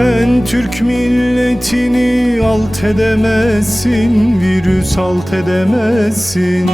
Sen Türk milletini alt edemezsin Virüs alt edemezsin.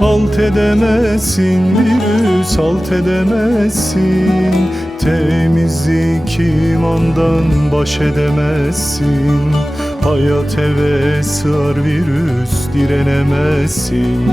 Alt edemezsin virüs alt edemezsin. Temizlik imandan baş edemezsin. Hayat eve sığar virüs direnemezsin.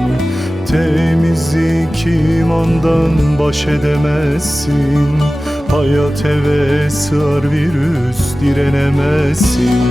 Temizlik imandan baş edemezsin Hayat eve sığar virüs direnemezsin.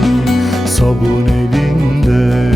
Sabun elinde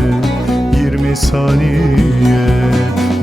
20 saniye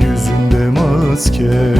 Yüzünde maske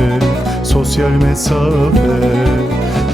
Sosyal mesafe.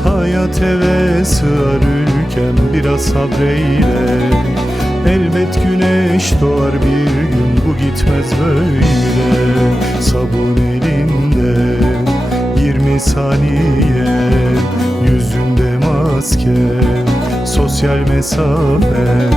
Hayat eve sığar ülkem Biraz sabreyle. Elbet güneş doğar bir gün Bu gitmez böyle. Sabun elinde 20 saniye maske Sosyal mesafe.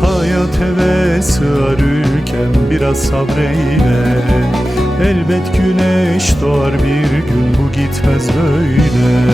Hayat eve sığar ülkem biraz sabreyle Elbet güneş doğar bir gün bu gitmez böyle.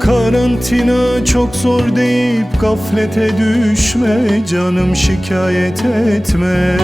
Karantina çok zor deyip gaflete düşme Canım şikayet etme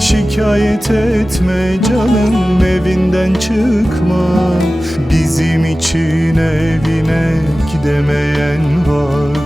Şikayet etme canım evinden çıkma. Bizim için evine gidemeyen var.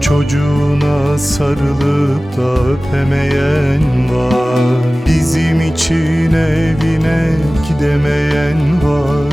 Çocuğuna sarılıp da öpemeyen var. Bizim için evine gidemeyen var.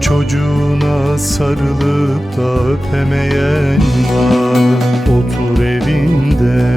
Çocuğuna sarılıp da öpemeyen var. Otur evinde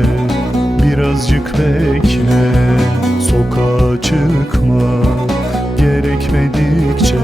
birazcık bekle Sokağa çıkma gerekmedikçe.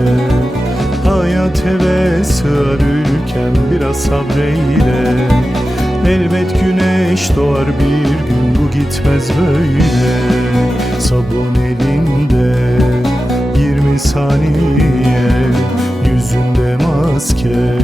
Hayat eve sığar ülkem biraz sabreyle Elbet güneş doğar bir gün bu gitmez böyle. Sabun elinde 20 saniye Yüzünde maske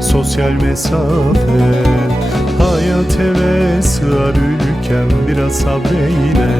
Sosyal mesafe Hayat eve sığar ülkem biraz sabreyle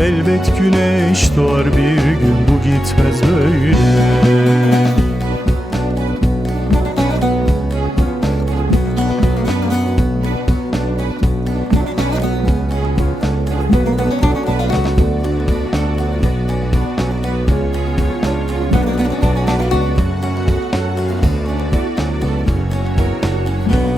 Elbet güneş doğar bir gün bu gitmez böyle